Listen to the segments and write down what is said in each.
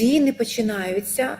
війни починаються,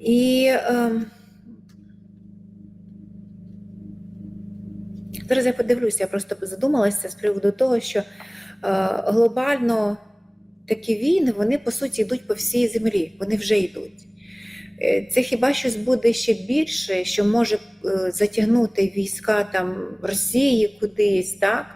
і е, зараз я подивлюся, я просто задумалася з приводу того, що е, глобально такі війни, вони по суті йдуть по всій землі, вони вже йдуть. Е, Це хіба щось буде ще більше, що може е, затягнути війська там Росії кудись, так?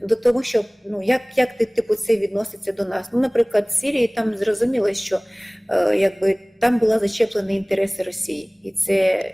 До того, що ну як, як ти типу це відноситься до нас? Ну, наприклад, в Сирії там зрозуміло, що е, якби там була зачеплені інтереси Росії, і це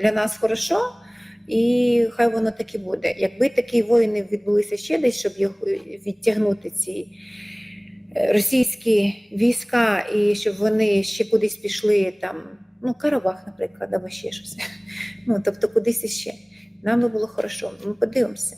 для нас хорошо, і хай воно так і буде. Якби такі воїни відбулися ще десь, щоб їх відтягнути ці е, російські війська, і щоб вони ще кудись пішли там, ну Карабах, наприклад, або ще щось. Ну тобто кудись іще. Нам би було хорошо. Ми подивимося.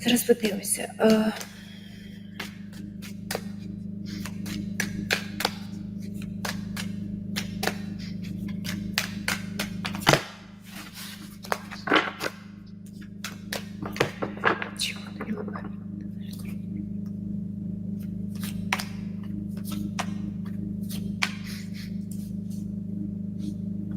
Зараз подивимося.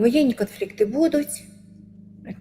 Воєнні конфлікти будуть.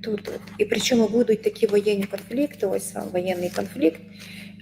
Тут. І причому будуть такі воєнні конфлікти, ось сам воєнний конфлікт.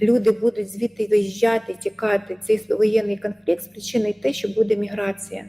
Люди будуть звідти виїжджати, тікати. Цей воєнний конфлікт спричинить те, що буде міграція.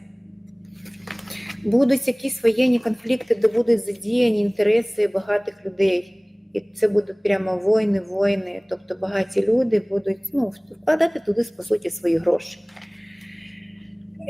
Будуть якісь воєнні конфлікти, де будуть задіяні інтереси багатих людей. І це будуть прямо війни, воїни. Тобто багаті люди будуть ну, вкладати туди, по суті, свої гроші.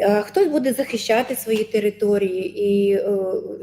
А Хтось буде захищати свої території і е,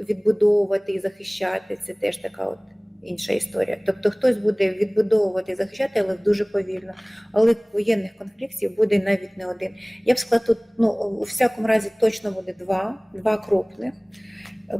відбудовувати і захищати. Це теж така от інша історія. Тобто хтось буде відбудовувати і захищати, але дуже повільно. Але воєнних конфліктів буде навіть не один. Я б сказала, тут ну, у всякому разі точно буде два, два крупних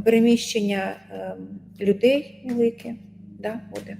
переміщення е, людей велике. Да, буде.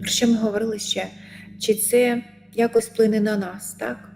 Про що ми говорили ще? Чи це якось вплине на нас, так?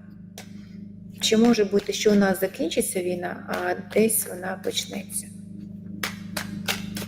Чи може бути, що у нас закінчиться війна, а десь вона почнеться?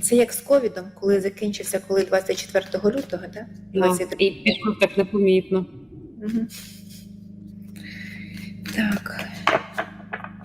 Це як з ковідом, коли закінчився, коли 24 лютого, так? Да, і пішов так непомітно. Мгм. Так.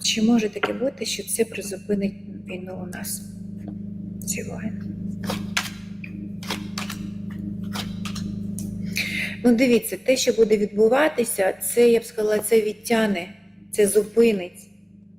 Чи може таке бути, що це призупинить війну у нас? Ці? Ну, дивіться, те, що буде відбуватися, це, я б сказала, це відтяне, це зупинить,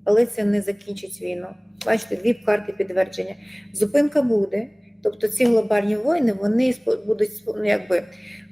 але це не закінчить війну. Бачите, дві карти підтвердження. Зупинка буде. Тобто ці глобальні воїни вони будуть ну, якби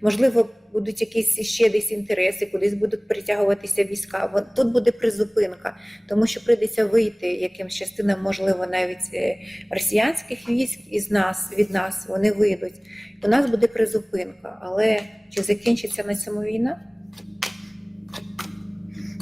можливо будуть якісь ще десь інтереси, кудись будуть притягуватися війська. Тут буде призупинка, тому що прийдеться вийти якимсь частинам, можливо, навіть е, росіянських військ із нас від нас вони вийдуть. У нас буде призупинка, але чи закінчиться на цьому війна?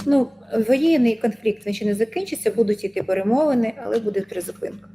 Ну, воєнний конфлікт він ще не закінчиться, будуть іти перемовини, але буде призупинка.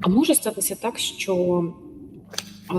А може статися так, що е,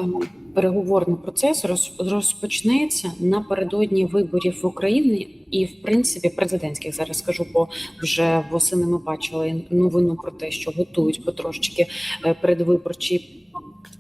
переговорний процес роз- розпочнеться напередодні виборів в Україні і, в принципі, президентських зараз скажу, бо вже восени ми бачили новину про те, що готують потрошечки е, передвиборчі.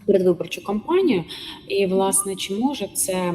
Передвиборчу кампанію, і власне чи може це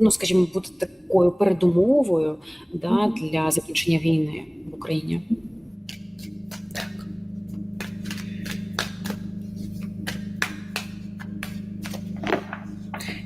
ну скажімо бути такою передумовою да, для закінчення війни в Україні?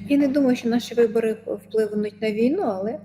Я не думаю, що наші вибори впливнуть на війну, але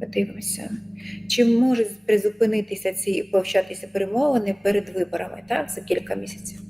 подивимося. Чи можуть призупинитися ці і початися перемовини перед виборами, так, за кілька місяців?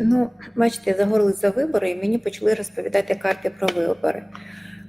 Ну, бачите, загорли за вибори, і мені почали розповідати карти про вибори.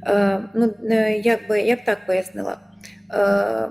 Е, ну, е, як би, я б так пояснила. Е,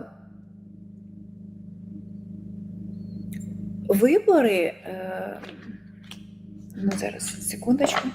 вибори. Е, ну, зараз, секундочку.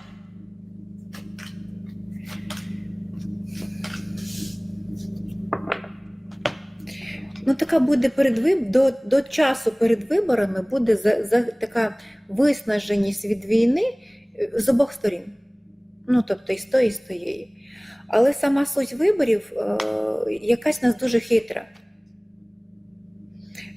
Ну, така буде перед до, до часу перед виборами буде за, за така виснаженість від війни е, з обох сторін. Ну, тобто і з тої, і з тієї. Але сама суть виборів е, якась нас дуже хитра.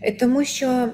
Е, Тому що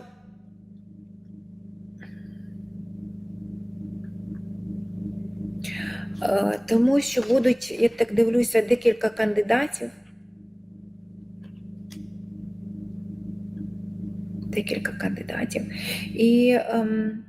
е, тому що будуть, я так дивлюся, декілька кандидатів. Декілька кандидатів. І ем,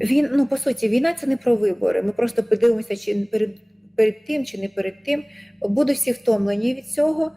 він, ну, по суті, війна це не про вибори. Ми просто подивимося, чи перед, перед тим, чи не перед тим. Будуть всі втомлені від цього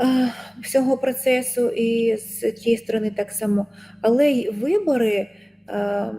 е, всього процесу, і з тієї сторони так само. Але й вибори. Е,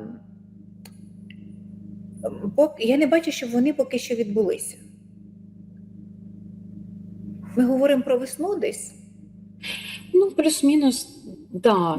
поки, я не бачу, щоб вони поки що відбулися. Ми говоримо про весну десь. Ну, плюс-мінус, да,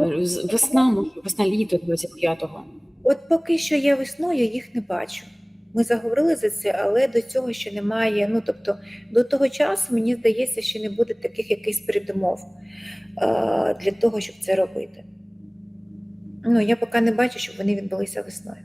весна, може, весна літо 25-го. От поки що я весною їх не бачу. Ми заговорили за це, але до цього ще немає. Ну тобто, до того часу, мені здається, що не буде таких якихось передумов а, для того, щоб це робити. Ну, я поки не бачу, щоб вони відбулися весною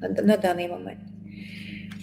на, на даний момент.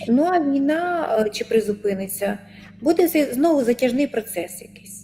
Ну, а війна чи призупиниться, буде знову затяжний процес якийсь.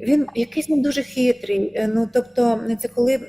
Він якийсь не дуже хитрий. Е, Ну, тобто, це коли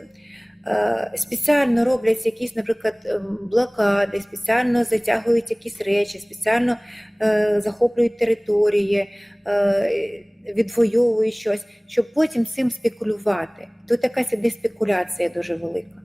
е, спеціально роблять якісь, наприклад, блокади, спеціально затягують якісь речі, спеціально е, захоплюють території, е, відвоюють щось, щоб потім цим спекулювати. Тут якась іде спекуляція дуже велика.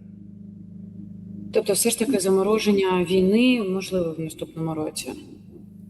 Тобто, все ж таки замороження війни можливо в наступному році.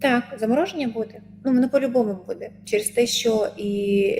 Так, замороження буде. Ну, воно по-любому буде. Через те, що і,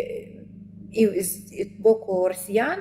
і з боку росіян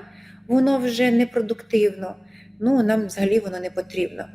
воно вже непродуктивно. Ну, нам взагалі воно не потрібно,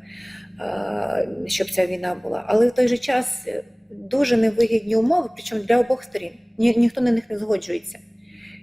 щоб ця війна була. Але в той же час е, дуже невигідні умови, причому для обох сторін. Ні, ніхто на них не згоджується.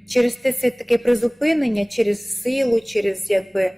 Через те це таке призупинення, через силу, через якби,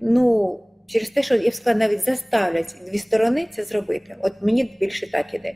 ну, через те, що я б сказала, навіть заставлять дві сторони це зробити. От мені більше так іде.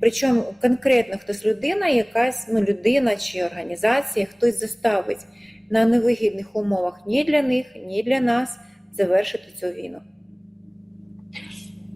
Причому конкретно хтось людина, якась ну, людина чи організація, хтось заставить на невигідних умовах ні для них, ні для нас завершити цю війну.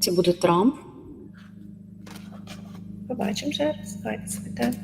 Це буде Трамп. Побачимо зараз. Давайте спитаємо.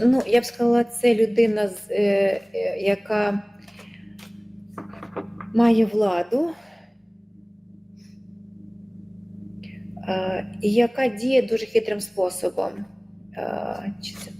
Ну, я б сказала, це людина, е, е, яка має владу, і яка діє дуже хитрим способом. Чи це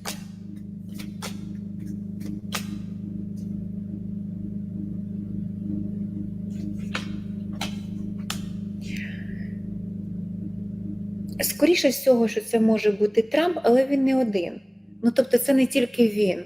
Скоріше всього, що це може бути Трамп, але він не один. Ну тобто, це не тільки він.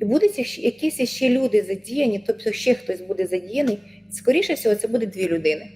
І будуть якісь ще люди задіяні, тобто ще хтось буде задіяний. Скоріше всього, це буде дві людини.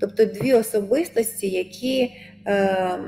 Тобто дві особистості, які е,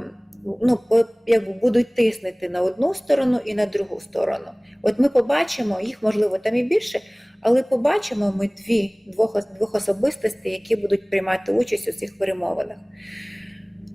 ну, якби будуть тиснути на одну сторону і на другу сторону. От ми побачимо, їх можливо там і більше, але побачимо ми дві двох, двох особистостей, які будуть приймати участь у цих перемовинах.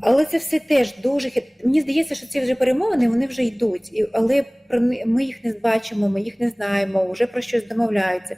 Але це все теж дуже хит... Мені здається, що ці вже перемовини вони вже йдуть, і, але про ми їх не бачимо, ми їх не знаємо, вже про щось домовляються.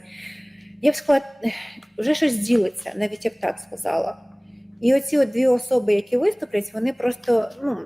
Я б сказала, вже щось ділиться, навіть я б так сказала. І оці от дві особи, які виступлять, вони просто ну,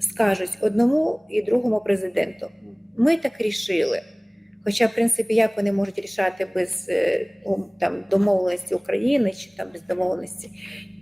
скажуть одному і другому президенту: ми так рішили. Хоча, в принципі, як вони можуть рішати без е, там, домовленості України чи там без домовленості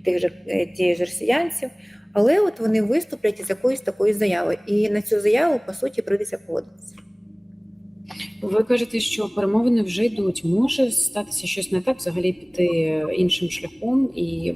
тих же е, тієї ж росіянців, але от вони виступлять із якоюсь такою заявою, і на цю заяву по суті прийдеться погодитися. Ви кажете, що перемовини вже йдуть. Може статися щось не так, взагалі піти іншим шляхом, і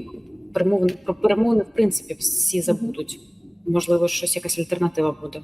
перемовини про перемовини, в принципі, всі забудуть. Можливо, щось якась альтернатива буде.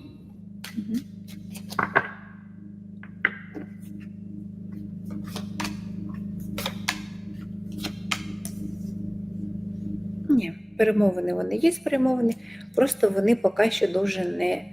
Перемовини вони є перемовини, просто вони поки що дуже не,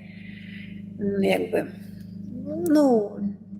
не якби, ну,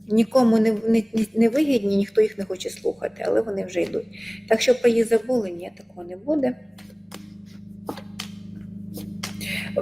нікому не, не, не вигідні, ніхто їх не хоче слухати, але вони вже йдуть. Так що про її забули, ні, такого не буде.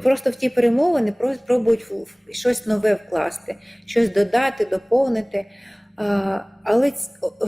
Просто в ті перемовини про- пробують щось нове вкласти, щось додати, доповнити. А, Але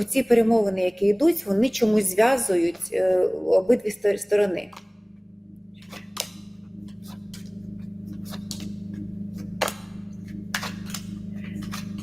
ці перемовини, які йдуть, вони чомусь зв'язують е, обидві сторони.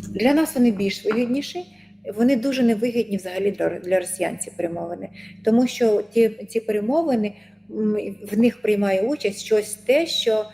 Для нас вони більш вигідніші. Вони дуже невигідні взагалі для росіян ці перемовини, тому що ті, ці перемовини в них приймає участь щось те, що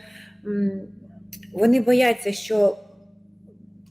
вони бояться, що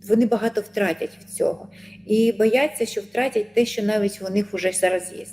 вони багато втратять від цього, і бояться, що втратять те, що навіть у них вже зараз є.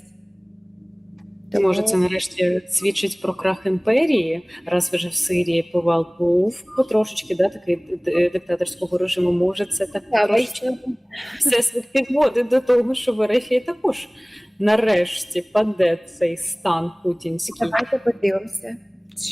Тому- Може, це нарешті свідчить про крах імперії, раз вже в Сирії повал був потрошечки, да, такий диктаторського режиму. Може, це так Так, трошечки всесвіт підводить до того, що в РФ також нарешті паде цей стан путінський. Давайте подивимося,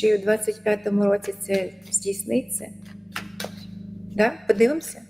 чи у 25-му році це здійсниться. Да? Подивимося?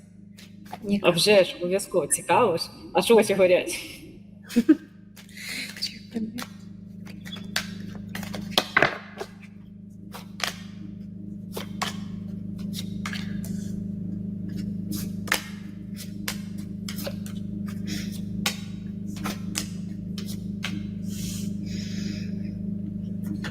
А вже ж обов'язково цікаво ж. А що ось горять?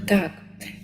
Так,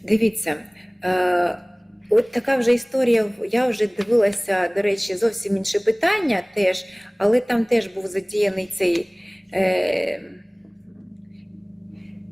дивіться. Е, от така вже історія. Я вже дивилася, до речі, зовсім інше питання теж, але там теж був задіяний цей. Е,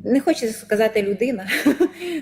не хочу сказати людина,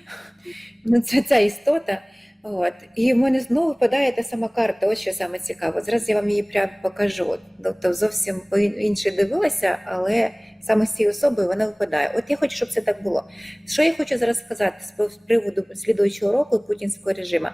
ну це ця істота. От. І в мене знову випадає та сама карта. От що саме цікаво. Зараз я вам її прямо покажу. Тобто зовсім інше дивилася, але саме з цією особою вона випадає. От я хочу, щоб це так було. Що я хочу зараз сказати з приводу слідуючого року путінського режиму?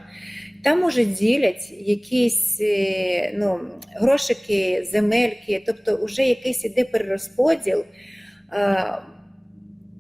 Там уже ділять якісь е, ну, грошики, земельки, тобто вже якийсь іде перерозподіл.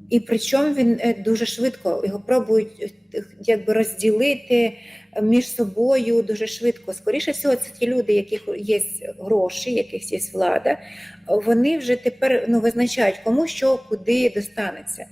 І причому він е, дуже швидко його пробують е, якби розділити між собою дуже швидко. Скоріше всього, це ті люди, яких є гроші, яких є влада. Вони вже тепер ну, визначають, кому що куди достанеться.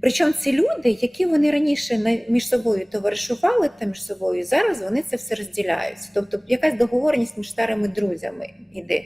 Причому ці люди, які вони раніше між собою товаришували та між собою, зараз вони це все розділяють. Тобто якась договорність між старими друзями йде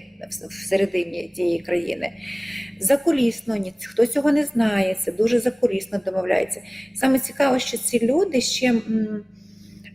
всередині тієї країни. Закулісно, ні, хто цього не знає, це дуже закулісно домовляється. Саме цікаво, що ці люди ще. м,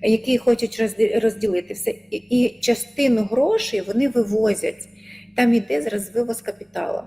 Які хочуть розділити все, і, частину грошей вони вивозять. Там іде зараз вивоз капіталу.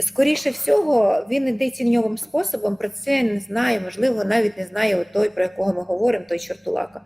Скоріше всього, він іде тіньовим способом, про це не знає, можливо, навіть не знає той, про якого ми говоримо, той чортулака.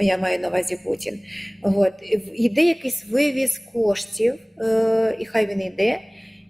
Я маю на увазі Путін. От. Іде якийсь вивіз коштів, е, і хай він йде.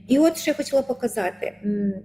І от ще хотіла показати.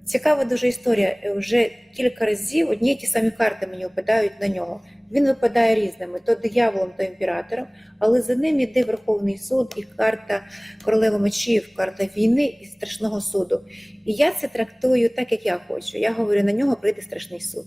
Цікава дуже історія. Е, Вже кілька разів одні ті самі карти мені випадають на нього. Він випадає різними: то дияволом, то імператором, але за ним іде Верховний суд і карта королева мечів, карта війни і страшного суду. І я це трактую так, як я хочу. Я говорю, на нього прийде страшний суд.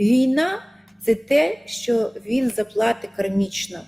Війна це те, що він заплатить кармічно.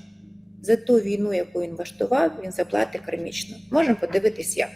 За ту війну, яку він влаштував, він заплатить кармічно. Можемо подивитись, як.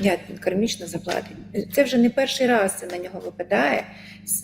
Він кармічно заплатить. Це вже не перший раз це на нього випадає.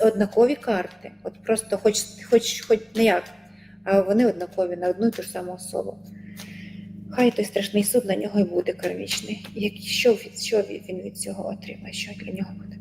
Однакові карти. От просто хоч, хоч, хоч не як, а вони однакові на одну і ту ж саму особу. Хай той страшний суд на нього і буде кармічний. Як, що, від, що він від цього отримає? Що для нього буде?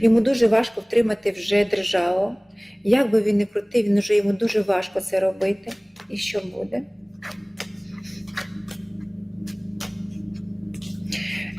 Йому дуже важко втримати вже державу. Як би він не крутив, він вже йому дуже важко це робити. І що буде?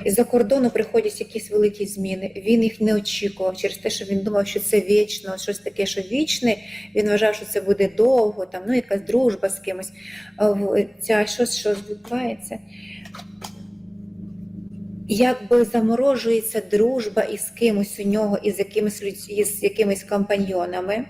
Із-за кордону приходять якісь великі зміни. Він їх не очікував через те, що він думав, що це вічно, щось таке, що вічне. Він вважав, що це буде довго, там ну якась дружба з кимось. Ця щось, що відбувається. Якби заморожується дружба із кимось у нього, із якимись із якимись компаньйонами.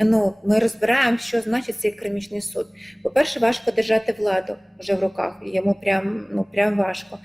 Ну, ми розбираємо, що значить цей кармічний суд. По-перше, важко держати владу вже в руках, йому прям, ну, прям важко.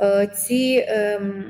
Е, ці ем,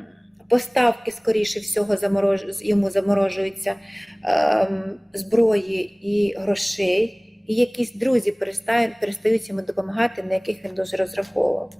поставки, скоріше всього, заморож... йому заморожуються ем, зброї і грошей, і якісь друзі перестають, перестають йому допомагати, на яких він дуже розраховував.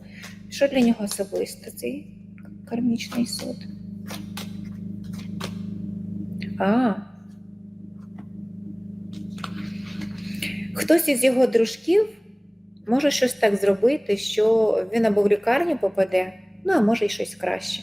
Що для нього особисто цей кармічний суд? А. Хтось із його дружків може щось так зробити, що він або в лікарню попаде, ну а може й щось краще.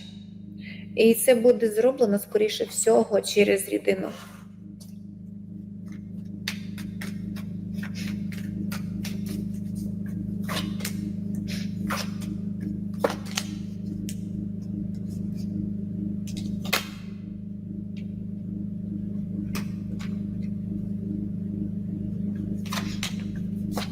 І це буде зроблено, скоріше всього, через рідину.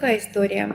Така історія.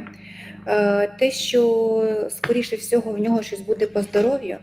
Е, Те, що скоріше всього в нього щось буде по здоров'ю,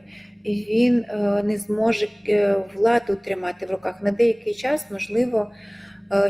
і він е, не зможе е, владу тримати в руках на деякий час, можливо,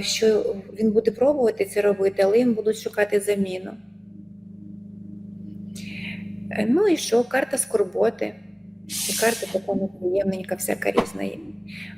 що він буде пробувати це робити, але їм будуть шукати заміну. Ну і що? Карта скорботи. І карта така неприємненька, всяка різна. є.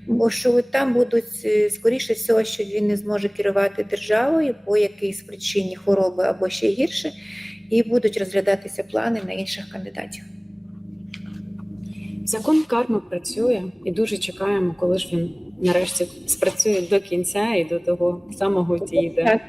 Бо що там будуть, е, скоріше всього, що він не зможе керувати державою по якійсь причині хвороби або ще гірше, і будуть розглядатися плани на інших кандидатів. Закон карми працює і дуже чекаємо, коли ж він нарешті спрацює до кінця і до того самого дійде.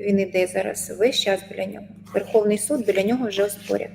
Він іде зараз весь час біля нього. Верховний суд біля нього вже ось поряд.